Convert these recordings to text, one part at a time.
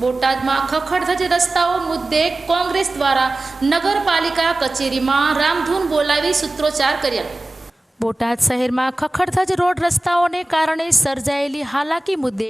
બોટાદમાં ખખડધજ રસ્તાઓ મુદ્દે કોંગ્રેસ દ્વારા નગરપાલિકા કચેરીમાં રામધૂન બોલાવી સૂત્રોચ્ચાર કર્યા. બોટાદ શહેરમાં ખખડધજ રોડ રસ્તાઓને કારણે સર્જાયેલી હાલાકી મુદ્દે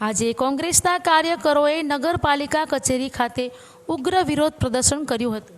આજે કોંગ્રેસના કાર્યકરોએ નગરપાલિકા કચેરી ખાતે ઉગ્ર વિરોધ પ્રદર્શન કર્યું હતું.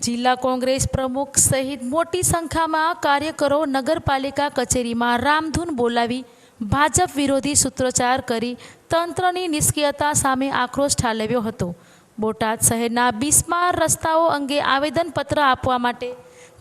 જિલ્લા કોંગ્રેસ પ્રમુખ સહિત મોટી સંખ્યામાં કાર્યકરો નગરપાલિકા કચેરીમાં રામધૂન બોલાવી ભાજપ વિરોધી સૂત્રોચ્ચાર કરી તંત્રની નિષ્ક્રિયતા સામે આક્રોશ ઠાલવ્યો હતો. બોટાદ શહેરના બિસ્માર રસ્તાઓ અંગે આવેદનપત્ર આપવા માટે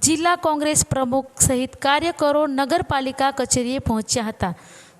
જિલ્લા કોંગ્રેસ પ્રમુખ સહિત કાર્યકરો નગરપાલિકા કચેરીએ પહોંચ્યા હતા.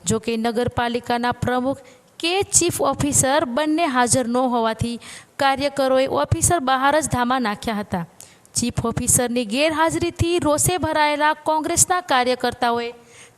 જોકે નગરપાલિકાના પ્રમુખ કે ચીફ ઓફિસર બંને હાજર ન હોવાથી કાર્યકરોએ ઓફિસર બહાર જ ધામા નાખ્યા હતા. ચીફ ઓફિસરની ગેરહાજરીથી રોષે ભરાયેલા કોંગ્રેસના કાર્યકર્તાઓએ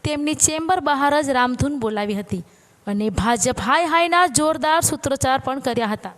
તેમની ચેમ્બર બહાર જ રામધૂન બોલાવી હતી અને ભાજપ હાય હાયના જોરદાર સૂત્રોચ્ચાર પણ કર્યા હતા.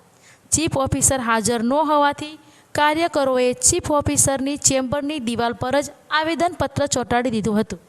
ચીફ ઓફિસર હાજર ન હોવાથી કાર્યકરોએ ચીફ ઓફિસરની ચેમ્બરની દિવાલ પર જ આવેદનપત્ર ચોંટાડી દીધું હતું,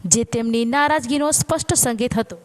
જે તેમની નારાજગીનો સ્પષ્ટ સંકેત હતો.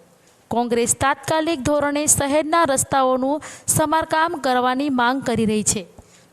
કોંગ્રેસ તાત્કાલિક ધોરણે શહેરના રસ્તાઓનું સમારકામ કરવાની માંગ કરી રહી છે.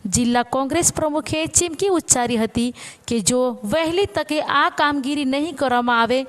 જિલ્લા કોંગ્રેસ પ્રમુખે ચીમકી ઉચ્ચારી હતી કે જો વહેલી તકે આ કામગીરી નહીં કરવામાં આવે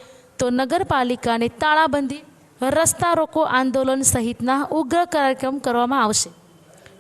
તો નગરપાલિકાને તાળાબંધી, રસ્તા રોકો આંદોલન સહિતના ઉગ્ર કાર્યક્રમ કરવામાં આવશે.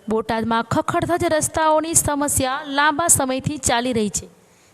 બોટાદમાં ખખડધજ રસ્તાઓની સમસ્યા લાંબા સમયથી ચાલી રહી છે,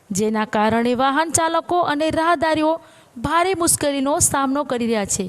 જેના કારણે વાહન ચાલકો અને રાહદારીઓ ભારે મુશ્કેલીનો સામનો કરી રહ્યા છે.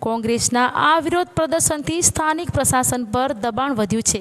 કોંગ્રેસના આ વિરોધ પ્રદર્શનથી સ્થાનિક પ્રશાસન પર દબાણ વધ્યું છે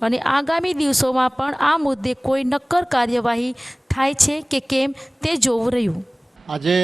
અને આગામી દિવસોમાં પણ આ મુદ્દે કોઈ નક્કર કાર્યવાહી થાય છે કે કેમ તે જોવું રહ્યું. આજે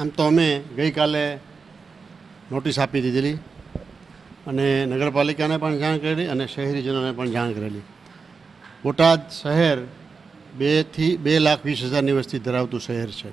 આમ તો અમે ગઈકાલે નોટિસ આપી દીધેલી અને નગરપાલિકાને પણ જાણ કરેલી અને શહેરીજનોને પણ જાણ કરેલી. બોટાદ શહેર બેથી બે લાખ વીસ હજારની વસ્તી ધરાવતું શહેર છે.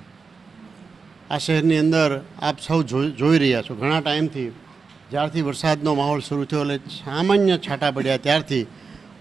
આ શહેરની અંદર આપ સૌ જોઈ રહ્યા છો. ઘણા ટાઈમથી જ્યારથી વરસાદનો માહોલ શરૂ થયો એટલે સામાન્ય છાંટા પડ્યા, ત્યારથી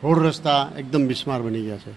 રોડ રસ્તા એકદમ બિસ્માર બની ગયા છે.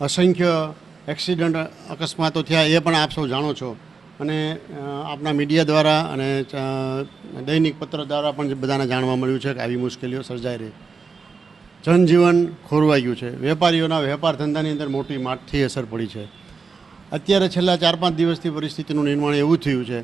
અસંખ્ય એક્સિડન્ટ અકસ્માતો થયા, એ પણ આપ સૌ જાણો છો. અને આપણા મીડિયા દ્વારા અને દૈનિક પત્ર દ્વારા પણ બધાને જાણવા મળ્યું છે કે આવી મુશ્કેલીઓ સર્જાઈ રહી. જનજીવન ખોરવાઈ ગયું છે. વેપારીઓના વેપાર ધંધાની અંદર મોટી માઠથી અસર પડી છે. અત્યારે છેલ્લા ચાર પાંચ દિવસથી પરિસ્થિતિનું નિર્માણ એવું થયું છે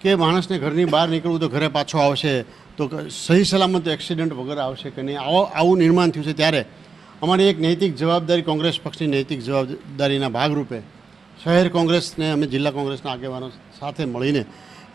કે માણસને ઘરની બહાર નીકળવું તો ઘરે પાછો આવશે તો સહી સલામત એક્સિડન્ટ વગર આવશે કે નહીં? આવો, આવું નિર્માણ થયું છે ત્યારે. અમારી એક નૈતિક જવાબદારી કોંગ્રેસ પક્ષની નૈતિક જવાબદારીના ભાગરૂપે શહેર કોંગ્રેસને અમે જિલ્લા કોંગ્રેસના આગેવાનો સાથે મળીને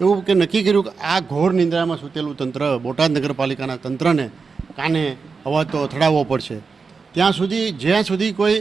એવું કે નક્કી કર્યું કે આ ઘોર નિંદ્રામાં સૂતેલું તંત્ર, બોટાદ નગરપાલિકાના તંત્રને કાને અવાજ તો અથડાવવો પડશે? ત્યાં સુધી, જ્યાં સુધી કોઈ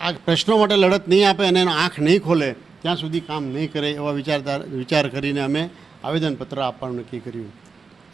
આ પ્રશ્નો માટે લડત નહીં આપે અને એનો આંખ નહીં ખોલે, ત્યાં સુધી કામ નહીં કરે એવા વિચારધાર વિચાર કરીને અમે આવેદનપત્ર આપવાનું નક્કી કર્યું.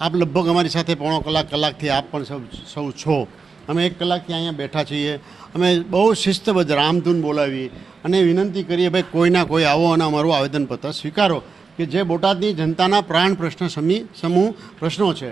આપ લગભગ અમારી સાથે પોણો કલાક, કલાકથી આપ પણ સૌ સૌ છો. અમે એક કલાકથી અહીંયા બેઠા છીએ. અમે બહુ શિસ્તબદ્ધ રામધૂન બોલાવીએ અને વિનંતી કરીએ, ભાઈ કોઈના કોઈ આવો અને અમારું આવેદનપત્ર સ્વીકારો. કે જે બોટાદની જનતાના પ્રાણ પ્રશ્ન સમી, સમૂહ પ્રશ્નો છે.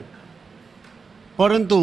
પરંતુ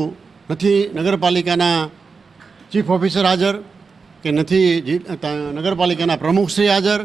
નથી નગરપાલિકાના ચીફ ઓફિસર હાજર, કે નથી નગરપાલિકાના પ્રમુખશ્રી હાજર,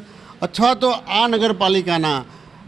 અથવા તો આ નગરપાલિકાના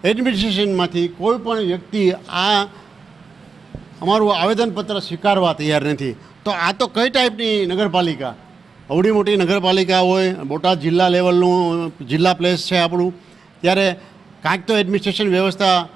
એડમિનિસ્ટ્રેશનમાંથી કોઈ પણ વ્યક્તિ આ અમારું આવેદનપત્ર સ્વીકારવા તૈયાર નથી. તો આ તો કઈ ટાઈપની નગરપાલિકા? અવડી મોટી નગરપાલિકા હોય, બોટાદ જિલ્લા લેવલનું જિલ્લા પ્લેસ છે આપણું. ત્યારે કાંઈક તો એડમિનિસ્ટ્રેશન વ્યવસ્થા,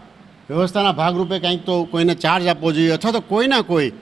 વ્યવસ્થાના ભાગરૂપે કાંઈક તો કોઈને ચાર્જ આપવો જોઈએ, અથવા તો કોઈના કોઈ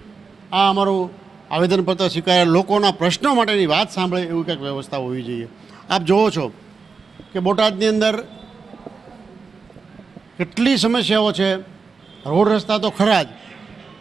આ અમારું આવેદનપત્ર સ્વીકારે, લોકોના પ્રશ્નો માટેની વાત સાંભળે એવું કંઈક વ્યવસ્થા હોવી જોઈએ. આપ જુઓ છો કે બોટાદની અંદર કેટલી સમસ્યાઓ છે. રોડ રસ્તા તો ખરા જ.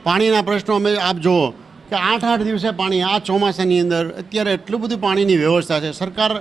પાણીના પ્રશ્નો અમે, આપ જુઓ કે આઠ આઠ દિવસે પાણી આ ચોમાસાની અંદર અત્યારે એટલું બધું પાણીની વ્યવસ્થા છે. સરકાર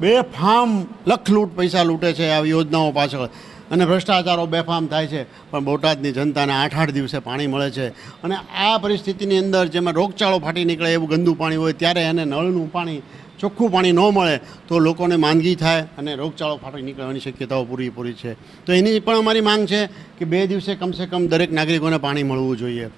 બેફામ લખલૂટ લખ લૂંટ પૈસા લૂંટે છે આ યોજનાઓ પાછળ. અને ભ્રષ્ટાચારો બેફામ થાય છે, પણ બોટાદની જનતાને આઠ આઠ દિવસે પાણી મળે છે. અને આ પરિસ્થિતિની અંદર જેમાં રોગચાળો ફાટી નીકળે એવું ગંદુ પાણી હોય, ત્યારે એને નળનું પાણી, ચોખ્ખું પાણી ન મળે, તો લોકોને માંદગી થાય અને રોગચાળો ફાટી નીકળવાની શક્યતાઓ પૂરેપૂરી છે. તો એની પણ અમારી માંગ છે કે બે દિવસે કમસે કમ દરેક નાગરિકોને પાણી મળવું જોઈએ.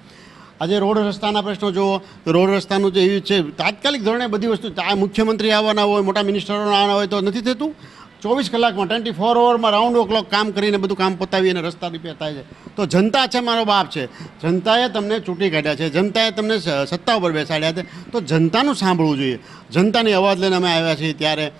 આજે રોડ રસ્તાના પ્રશ્નો જુઓ રોડ રસ્તાનું જે એવી છે, તાત્કાલિક ધોરણે બધી વસ્તુ મુખ્યમંત્રી આવવાના હોય, મોટા મિનિસ્ટરો આવવાના હોય તો નથી થતું. ચોવીસ કલાકમાં ટ્વેન્ટી ફોર અવરમાં રાઉન્ડ ઓ ક્લોક કામ કરીને બધું કામ પતાવી અને રસ્તા રિપેર થાય છે. તો જનતા છે, મારો બાપ છે. જનતાએ તમને ચૂંટી કાઢ્યા છે. જનતાએ તમને સત્તા ઉપર બેસાડ્યા છે. તો જનતાનું સાંભળવું જોઈએ. જનતાની અવાજ લઈને અમે આવ્યા છીએ ત્યારે,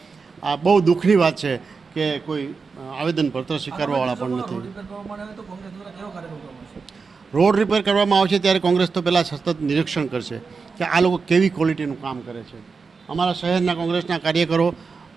આ બહુ દુઃખની વાત છે કે કોઈ આવેદનપત્ર સ્વીકારવાવાળા પણ નથી. રોડ રિપેર કરવામાં આવશે ત્યારે કોંગ્રેસ તો પહેલાં સતત નિરીક્ષણ કરશે કે આ લોકો કેવી ક્વોલિટીનું કામ કરે છે. અમારા શહેરના કોંગ્રેસના કાર્યકરો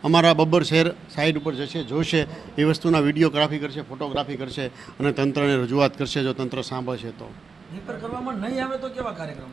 અમારા બબ્બર શહેર સાઈડ ઉપર જશે, જોશે, એ વસ્તુના વિડીયોગ્રાફી કરશે, ફોટોગ્રાફી કરશે અને તંત્રને રજૂઆત કરશે જો તંત્ર સાંભળશે તો. રિપેર કરવામાં નહીં આવે તો કેવા કાર્યક્રમ?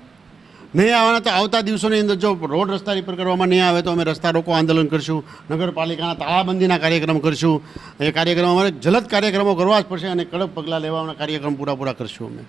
નહીં આવવાના તો આવતા દિવસોની અંદર જો રોડ રસ્તા રિપેર કરવામાં નહીં આવે તો અમે રસ્તા રોકો, આંદોલન કરશું, નગરપાલિકાના તાળાબંધીના કાર્યક્રમ કરશું. એ કાર્યક્રમ અમારે જલદ કાર્યક્રમો કરવા જ પડશે અને કડક પગલાં લેવાના કાર્યક્રમ પૂરા પૂરા કરશું અમે.